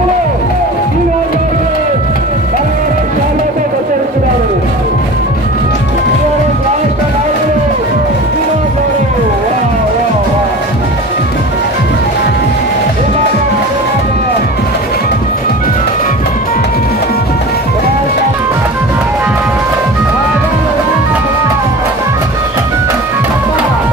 Come.